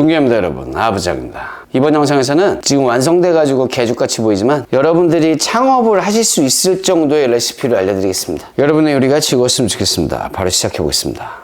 존경합니다 여러분. 아부작입니다. 이번 영상에서는 지금 완성돼 가지고 개죽같이 보이지만 여러분들이 창업을 하실 수 있을 정도의 레시피를 알려드리겠습니다. 여러분의 요리가 즐거웠으면 좋겠습니다. 바로 시작해 보겠습니다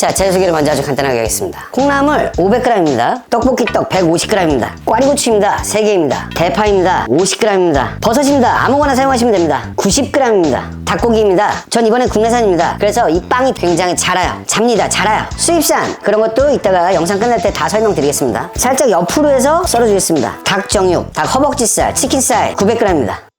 자, 재료 소개를 먼저 아주 간단하게 하겠습니다. 콩나물 500g입니다. 떡볶이 떡 150g입니다. 꽈리고추입니다. 3개입니다. 대파입니다. 50g입니다. 버섯입니다. 아무거나 사용하시면 됩니다. 90g입니다. 닭고기입니다. 전 이번엔 국내산입니다. 그래서 이 빵이 굉장히 잘아요. 잡니다. 잘아요. 수입산 그런 것도 이따가 영상 끝날 때 다 설명드리겠습니다. 살짝 옆으로 해서 썰어주겠습니다. 닭 정육, 닭 허벅지살, 치킨살 900g입니다.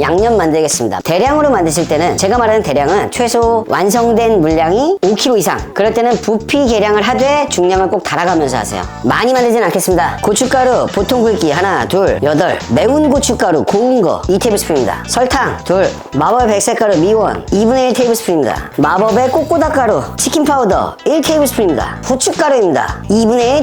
양념 만들겠습니다. 대량으로 만드실 때는 제가 말하는 대량은 최소 완성된 물량이 5kg 이상. 그럴 때는 부피 계량을 하되 중량을 꼭 달아가면서 하세요. 많이 만들진 않겠습니다. 고춧가루 보통 굵기 하나, 둘, 여덟. 매운 고춧가루 고운 거 2테이블스푼입니다. 설탕 둘. 마법의 백색가루 미원 2분의 1 테이블스푼입니다. 마법의 꼬꼬다가루 치킨 파우더 1 테이블스푼입니다. 후춧가루입니다. 2분의 1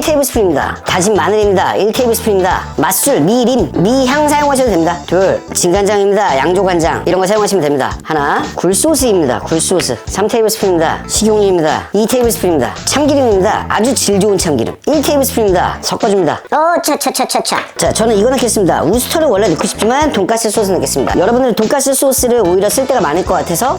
테이블스푼입니다. 다진 마늘입니다. 1 테이블스푼입니다. 맛술 미림 미향 사용하셔도 됩니다. 둘. 진간장입니다. 양조간장 이런 거 사용하시면 됩니다. 하나 굴소스입니다. 굴소스 3테이블스푼입니다. 식용유입니다. 2테이블스푼입니다. 참기름입니다. 아주 질 좋은 참기름 1테이블스푼입니다. 섞어줍니다. 어, 차차차차차. 자, 저는 이거 넣겠습니다. 우스터를 원래 넣고 싶지만 돈가스 소스 넣겠습니다. 여러분들 돈가스 소스를 오히려 쓸 때가 많을 것 같아서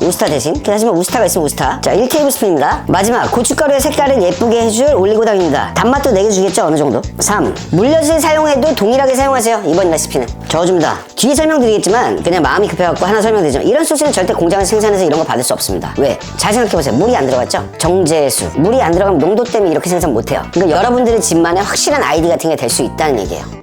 우스타 대신. 하지만 우스타가 있으면 우스타. 자, 1테이블스푼입니다. 마지막 고춧가루의 색깔을 예쁘게 해줄 올리고당입니다. 단맛도 내게 주겠죠, 어느 정도. 3. 물엿을 사용해도 동일하게 사용하세요. 이번 레시피는. 저어줍니다. 뒤에 설명드리겠지만 그냥 마음이 급해갖고 하나 설명드리죠. 이런 소스는 절대 공장에서 생산해서 이런 거 받을 수 없습니다. 왜? 잘 생각해보세요. 물이 안 들어갔죠? 정제수. 물이 안 들어가면 농도 때문에 이렇게 생산 못해요. 그러니까 여러분들의 집만의 확실한 아이디 같은 게 될 수 있다는 얘기예요.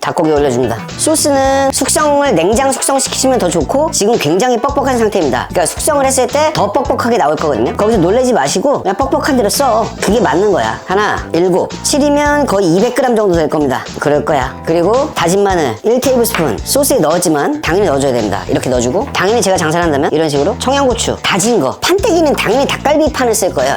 닭고기 올려줍니다. 소스는 숙성을 냉장 숙성시키시면 더 좋고 지금 굉장히 뻑뻑한 상태입니다. 그러니까 숙성을 했을 때 더 뻑뻑하게 나올 거거든요. 거기서 놀라지 마시고 그냥 뻑뻑한 대로 써. 그게 맞는 거야. 하나, 일곱, 7이면 거의 200g 정도 될 겁니다. 그럴 거야. 그리고 다진 마늘 1테이블스푼 소스에 넣었지만 당연히 넣어줘야 됩니다. 이렇게 넣어주고 당연히 제가 장사를 한다면 이런 식으로 청양고추 다진 거 판때기는 당연히 닭갈비 판을 쓸 거예요.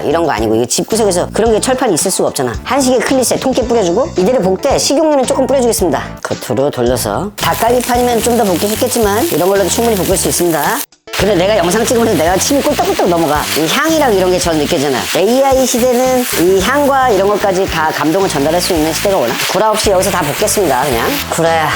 이런 거 아니고 이거 집구석에서 그런 게 철판이 있을 수가 없잖아. 한식의 클리세 통깨 뿌려주고 이대로 볶을 때 식용유는 조금 뿌려주겠습니다. 겉으로 돌려서 닭갈비 판이면 좀 더 볶기 쉽겠지만 이런 걸로도 충분히 볶을 수 있습니다. 근데 내가 영상 찍으면서 내가 침이 꿀떡꿀떡 넘어가. 이 향이랑 이런 게 전 느껴지잖아. AI 시대는 이 향과 이런 것까지 다 감동을 전달할 수 있는 시대가 오나? 구라 없이 여기서 다 볶겠습니다, 그냥. 구라야. 야,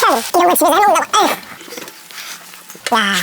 참. 이런 거 집에서 해먹는다고. 아휴. 야,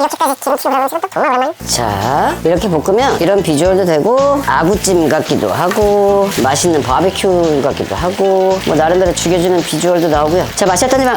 이렇게까지 김치로 해먹는 것도 정말 오랜만이야. 자, 이렇게 볶으면 이런 비주얼도 되고, 아구찜 같기도 하고, 맛있는 바베큐 같기도 하고, 뭐 나름대로 죽여주는 비주얼도 나오고요. 자, 맛있었더니만.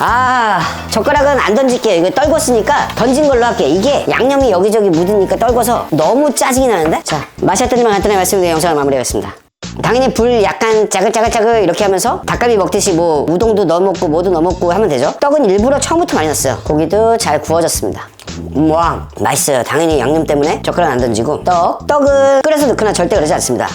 아, 젓가락은 안 던질게요. 이거 떨궜으니까 던진 걸로 할게요. 이게 양념이 여기저기 묻으니까 떨궈서 너무 짜증이 나는데? 자, 맛있었더니만 간단하게 말씀드린 영상을 마무리하겠습니다. 당연히 불 약간 짜글짜글짜글 이렇게 하면서 닭갈비 먹듯이 뭐 우동도 넣어 먹고 뭐도 넣어 먹고 하면 되죠. 떡은 일부러 처음부터 많이 넣었어요. 고기도 잘 구워졌습니다. 음, 와 맛있어요. 당연히 양념 때문에 젓가락 안 던지고 떡 떡을 끓여서 넣거나 절대 그러지 않습니다.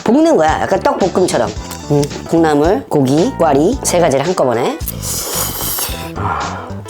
볶는 거야. 약간 떡 볶음처럼. 음, 콩나물, 고기, 꽈리 세 가지를 한꺼번에.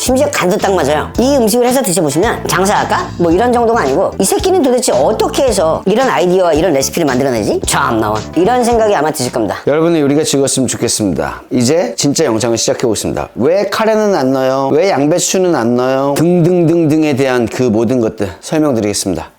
심지어 간도 딱 맞아요. 이 음식을 해서 드셔보시면 장사할까? 뭐 이런 정도가 아니고 이 새끼는 도대체 어떻게 해서 이런 아이디어와 이런 레시피를 만들어내지? 참 나원. 이런 생각이 아마 드실 겁니다. 여러분의 요리가 즐거웠으면 좋겠습니다 이제 진짜 영상을 시작해보겠습니다 왜 카레는 안 넣어요? 왜 양배추는 안 넣어요? 등등등등에 대한 그 모든 것들 설명드리겠습니다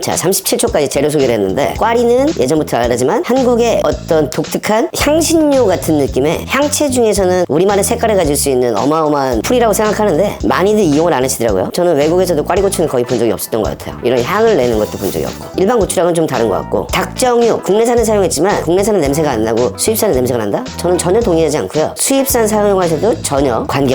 자, 37초까지 재료 소개를 했는데 꽈리는 예전부터 알지만 한국의 어떤 독특한 향신료 같은 느낌의 향채 중에서는 우리만의 색깔을 가질 수 있는 어마어마한 풀이라고 생각하는데 많이들 이용을 안 하시더라고요. 저는 외국에서도 꽈리고추는 거의 본 적이 없었던 것 같아요. 이런 향을 내는 것도 본 적이 없고 일반 고추랑은 좀 다른 것 같고 닭정육 국내산을 사용했지만 국내산은 냄새가 안 나고 수입산은 냄새가 난다? 저는 전혀 동의하지 않고요. 수입산 사용하셔도 전혀 관계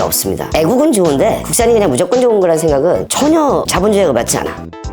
없습니다. 애국은 좋은데 국산이 그냥 무조건 좋은 거라는 생각은 전혀 자본주의가 맞지 않아.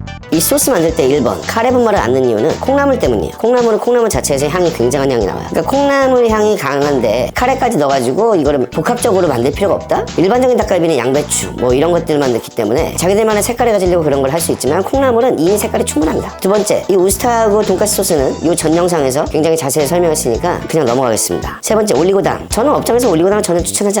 이 소스 만들 때 1번 카레 분말을 안 넣는 이유는 콩나물 때문이에요. 콩나물은 콩나물 자체에서 향이 굉장한 향이 나와요. 그러니까 콩나물 향이 강한데 카레까지 넣어가지고 이거를 복합적으로 만들 필요가 없다. 일반적인 닭갈비는 양배추 뭐 이런 것들만 넣기 때문에 자기들만의 색깔을 가지려고 그런 걸 할 수 있지만 콩나물은 이미 색깔이 충분합니다. 두 번째 이 우스타하고 돈가스 소스는 이 전 영상에서 굉장히 자세히 설명했으니까 그냥 넘어가겠습니다. 세 번째 올리고당. 저는 업장에서 올리고당을 전혀 추천하지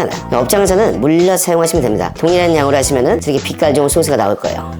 않아요. 업장에서는 물엿 사용하시면 됩니다. 동일한 양으로 하시면은 되게 빛깔 좋은 소스가 나올 거예요.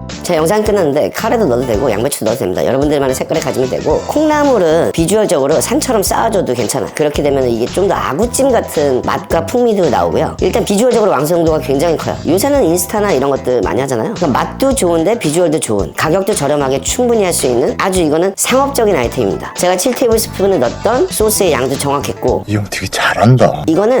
자 영상 끝났는데 카레도 넣어도 되고 양배추도 넣어도 됩니다. 여러분들만의 색깔을 가지면 되고 콩나물은 비주얼적으로 산처럼 쌓아줘도 괜찮아. 그렇게 되면 이게 좀 더 아구찜 같은 맛과 풍미도 나오고요. 일단 비주얼적으로 완성도가 굉장히 커요. 요새는 인스타나 이런 것들 많이 하잖아요. 그러니까 맛도 좋은데 비주얼도 좋은 가격도 저렴하게 충분히 할 수 있는 아주 이거는 상업적인 아이템입니다. 제가 7테이블스푼을 넣었던 소스의 양도 정확했고 이 형 되게 잘한다. 이거는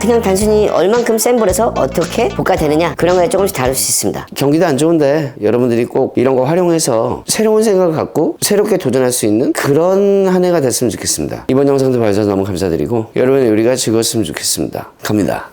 그냥 단순히 얼만큼 센 불에서 어떻게 볶아되느냐 그런 거에 조금씩 다를 수 있습니다. 경기도 안 좋은데 여러분들이 꼭 이런 거 활용해서 새로운 생각을 갖고 새롭게 도전할 수 있는 그런 한 해가 됐으면 좋겠습니다. 이번 영상도 봐주셔서 너무 감사드리고 여러분의 요리가 즐거웠으면 좋겠습니다. 갑니다.